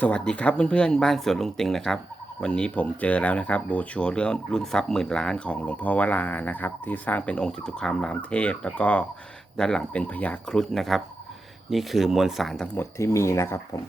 สวัสดีครับเพื่อนๆบ้านสวนลุงติงนะครับ วันนี้ผมเจอแล้วนะครับโบชัวเรื่องรุ่นทรัพย์หมื่นล้านของหลวงพ่อวรานะครับ ที่สร้างเป็นองค์จตุคามรามเทพ แล้วก็ด้านหลังเป็นพญาครุฑนะครับ นี่คือมวลสารทั้งหมดที่มีนะครับ ผม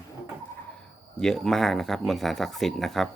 เยอะมากนะครับ มวลสารศักดิ์สิทธิ์นะครับ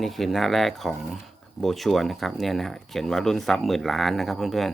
นี่คือหน้าแรกของโบชัวนะครับเนี่ยนะฮะเขียนว่ารุ่นทรัพย์หมื่นล้านนะครับ เพื่อน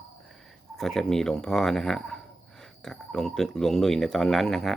ๆก็จะมีหลวงพ่อนะฮะกับหลวงตุหลวงหนุ่ยในตอนนั้นนะฮะ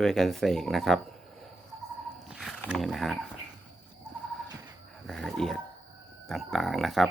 ช่วยกันเสกนะครับ นี่นะฮะรายละเอียดต่างๆนะครับ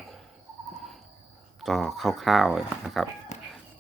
ก็คร่าวๆนะครับ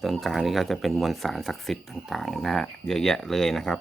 ตรงกลางนี้ก็จะเป็นมวลสารศักดิ์สิทธิ์ต่างๆนะฮะเยอะแยะเลยนะครับ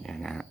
เนี่ยนะฮะ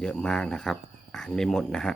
เยอะมากนะครับ อ่านไม่หมดนะฮะ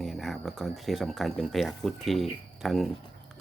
นี่นะครับแล้วก็ที่สำคัญเป็นพยาครุฑที่ท่าน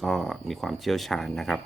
ก็มีความเชี่ยวชาญนะครับ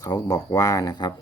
เขาบอกว่านะครับ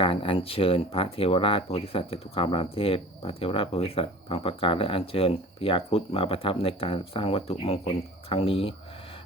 การอัญเชิญพระเทวราชโพธิสัตว์จตุคามรามเทพ พระเทวราชโพธิสัตว์พังประกาศและอัญเชิญพญาครุฑมาประทับในการสร้างวัตถุมงคลครั้งนี้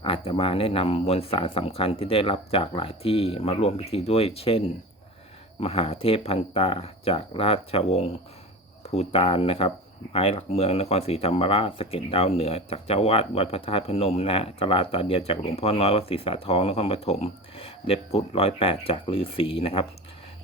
อาจจะมาแนะนำมวลสารสำคัญที่ได้รับจากหลายที่มาร่วมพิธีด้วย เช่น มหาเทพพันตาจากราชวงศ์ภูตานนะครับ ไม้หลักเมืองนครศรีธรรมราชสะเก็ดดาวเหนือ จากเจ้าวาดวัดพระธาตุพนมนะกะลาตาเดียจากหลวงพ่อน้อยวัดศรีสาทองนครปฐมเล็บพุทธร้อยแปดจากลือศรีนะครับ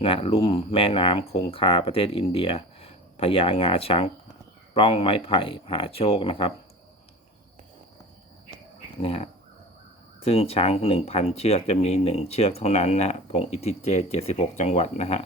นะลุ่มแม่น้ำคงคาประเทศอินเดียพญางาช้างปล้องไม้ไผ่หาโชคนะครับเนี่ยฮะซึ่งช้างหนึ่งพันเชือกจะมีหนึ่งเชือกเท่านั้นนะผงอิทิเจเจ็ดสิบหกจังหวัดนะฮะ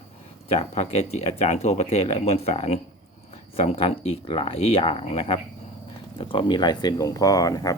จากพระเกจิอาจารย์ทั่วประเทศและมวลสาร สำคัญอีกหลายอย่างนะครับ แล้วก็มีลายเซ็นหลวงพ่อนะครับ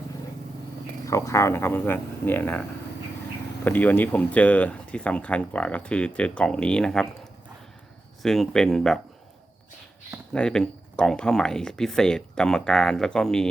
คร่าวๆนะครับเพื่อนๆเนี่ยนะพอดีวันนี้ผมเจอที่สำคัญกว่าก็คือเจอกล่องนี้นะครับ ซึ่งเป็นแบบน่าจะเป็นกล่องผ้าไหมพิเศษกรรมการแล้วก็มี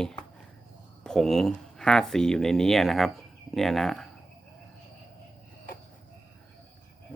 ผงห้าสีอยู่ในนี้นะครับ เนี่ยนะ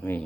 นี่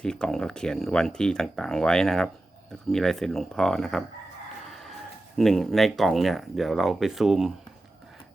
ที่กล่องก็เขียนวันที่ต่างๆไว้นะครับ แล้วก็มีลายเซ็นหลวงพ่อนะครับหนึ่งในกล่องเนี่ย เดี๋ยวเราไปซูม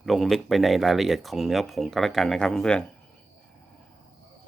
ลงลึกไปในรายละเอียดของเนื้อผงก็แล้วกันนะครับเพื่อน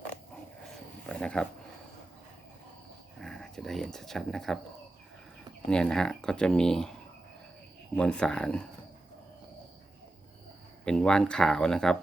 ๆไปนะครับจะได้เห็นชัดๆนะครับ เนี่ยนะฮะก็จะมีมวลสาร เป็นว่านขาวนะครับ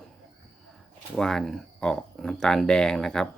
ว่านออกน้ำตาลแดงนะครับ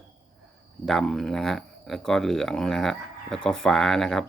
ดำนะฮะแล้วก็เหลืองนะฮะแล้วก็ฟ้านะครับ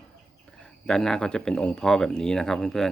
ด้านหน้าก็จะเป็นองค์พ่อแบบนี้นะครับเพื่อน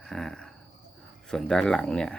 ๆส่วนด้านหลังเนี่ย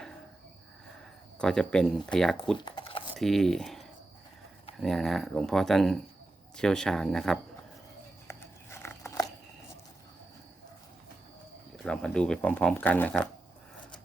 ก็จะเป็นพญาครุฑที่เนี่ยนะฮะหลวงพ่อท่านเชี่ยวชาญนะครับ เรามาดูไปพร้อม ๆ กันนะครับ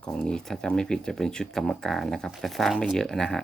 กล่องนี้ถ้าจำไม่ผิดจะเป็นชุดกรรมการนะครับ จะสร้างไม่เยอะนะฮะ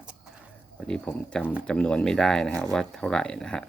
พอดีผมจำจำนวนไม่ได้นะฮะว่าเท่าไหร่นะฮะ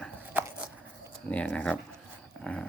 เนี่ยนะครับอ่า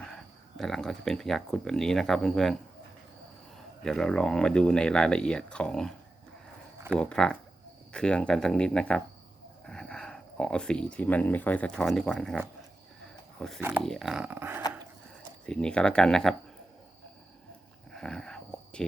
ด้านหลังก็จะเป็นพยักคุดแบบนี้นะครับเพื่อนๆ เดี๋ยวเราลองมาดูในรายละเอียดของตัวพระเครื่องกันสักนิดนะครับเอาสีที่มันไม่ค่อยสะท้อนดีกว่านะครับ เอาสีอ่าสีนี้ก็แล้วกันนะครับอ่าโอเค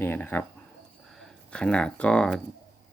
นี่นะครับ ขนาดก็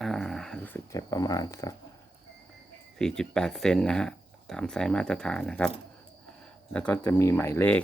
อ่ารู้สึกจะประมาณสัก 4.8 เซนนะฮะ ตามไซส์มาตรฐานนะครับ แล้วก็จะมีหมายเลข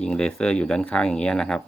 ยิงเลเซอร์อยู่ด้านข้างอย่างเงี้ยนะครับ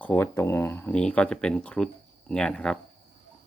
โค้ดตรงนี้ก็จะเป็นครุฑเนี่ยนะครับ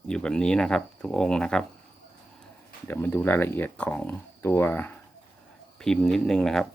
อยู่แบบนี้นะครับ ทุกองค์นะครับ เดี๋ยวมาดูรายละเอียดของตัวพิมพ์นิดนึงนะครับ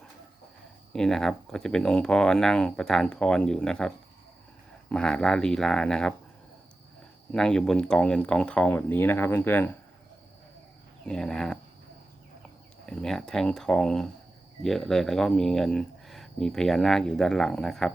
นี่นะครับก็จะเป็นองค์พ่อนั่งประธานพรอยู่นะครับ มหาราชลีลานะครับ นั่งอยู่บนกองเงินกองทองแบบนี้นะครับเพื่อนๆ เนี่ยนะฮะเห็นไหมฮะแท่งทองเยอะเลยแล้วก็มีเงินมีพญานาคอยู่ด้านหลังนะครับ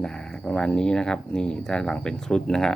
หนาประมาณนี้นะครับ นี่ด้านหลังเป็นครุฑนะฮะ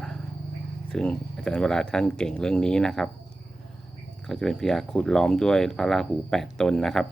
ซึ่งอาจารย์เวลาท่านเก่งเรื่องนี้นะครับก็จะเป็นพญาครุฑล้อมด้วยพระราหูแปดตนนะครับ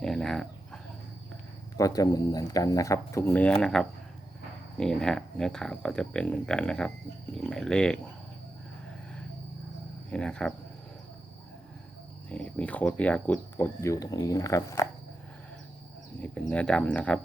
เนี่ยนะฮะก็จะเหมือนเหมือนกันนะครับ ทุกเนื้อนะครับ นี่นะฮะเนื้อขาวก็จะเป็นเหมือนกันนะครับ มีหมายเลข นี่นะครับนี่มีโค้ดพยากุดกดอยู่ตรงนี้นะครับ นี่เป็นเนื้อดำนะครับ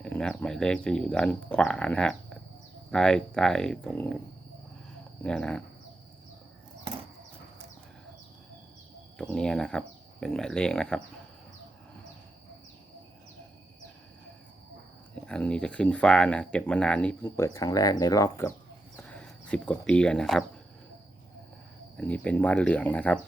เห็นไหมหมายเลขจะอยู่ด้านขวานะฮะใต้ใต้ตรงเนี่ยนะฮะตรงนี้นะครับ เป็นหมายเลขนะครับ อันนี้จะขึ้นฟ้านะ เก็บมานานนี่เพิ่งเปิดครั้งแรกในรอบเกือบสิบกว่าปีกันนะครับ อันนี้เป็นว่านเหลืองนะครับ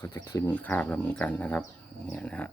ก็จะขึ้นคาบแล้วเหมือนกันนะครับเนี่ยนะฮะ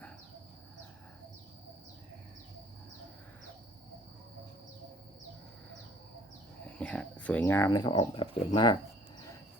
นี่ฮะสวยงามนะครับออกแบบสวยมาก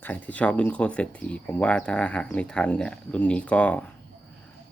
ใครที่ชอบรุ่นโคตรเศรษฐีผมว่าถ้าหาไม่ทันเนี่ยรุ่นนี้ก็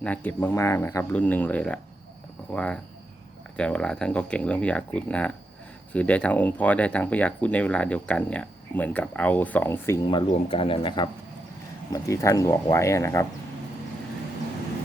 น่าเก็บมากๆนะครับ รุ่นหนึ่งเลยแหละเพราะว่าอาจารย์เวลาท่านก็เก่งเรื่องพยาคุดนะฮะคือได้ทั้งองค์พ่อได้ทั้งพยาคุดในเวลาเดียวกันเนี่ย เหมือนกับเอาสองสิ่งมารวมกันนะครับเหมือนที่ท่านบอกไว้นะครับ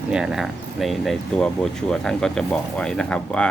เนี่ยนะฮะในในตัวโบชัวท่านก็จะบอกไว้นะครับว่า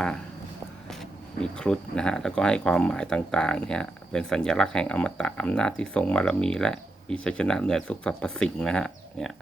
มีครุฑนะฮะแล้วก็ให้ความหมายต่างๆเนี่ยเป็นสัญลักษณ์แห่งอมตะอำนาจที่ทรงบารมี และมีชัยชนะเหนือทุกสรรพสิ่งนะฮะเนี่ย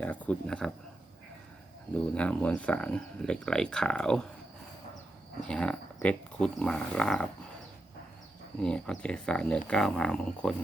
ยาครุฑนะครับ ดูนะฮะมวลสารเหล็กไหลขาวนี่ฮะเพชรครุฑมาลาบ นี่พระเกศาเหนือเก้ามหามงคล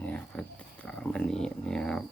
เนี่ยพระสามณีเนี่ยครับ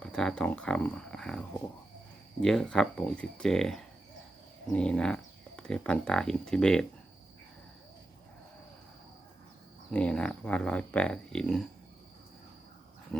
พระธาตุทองคำอาโห เยอะครับผงอิสิเจ นี่นะเทพพันตาหินทิเบต นี่นะว่าร้อยแปดหิน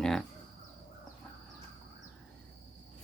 เนี่ย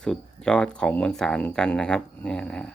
สุดยอดของมวลสารกันนะครับ เนี่ยนะ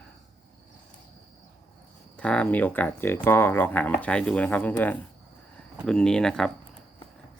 ถ้ามีโอกาสเจอก็ลองหามาใช้ดูนะครับ เพื่อนๆรุ่นนี้นะครับ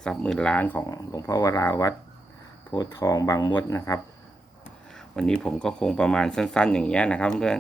สับหมื่นล้านของหลวงพ่อวราวัดโพธทองบางมดนะครับ วันนี้ผมก็คงประมาณสั้น ๆ อย่างเงี้ยนะครับ เพื่อน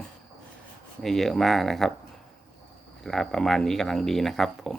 ไม่เยอะมากนะครับเวลาประมาณนี้กำลังดีนะครับ ผม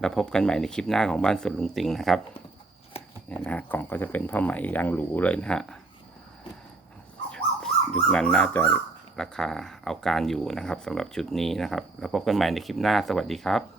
แล้วพบกันใหม่ในคลิปหน้าของบ้านสวนลุงติงนะครับเนี่ยนะฮะกล่องก็จะเป็นผ้าไหมยางหรูเลยนะฮะยุคนั้นน่าจะ ราคาเอาการอยู่นะครับสำหรับชุดนี้นะครับ แล้วพบกันใหม่ในคลิปหน้าสวัสดีครับ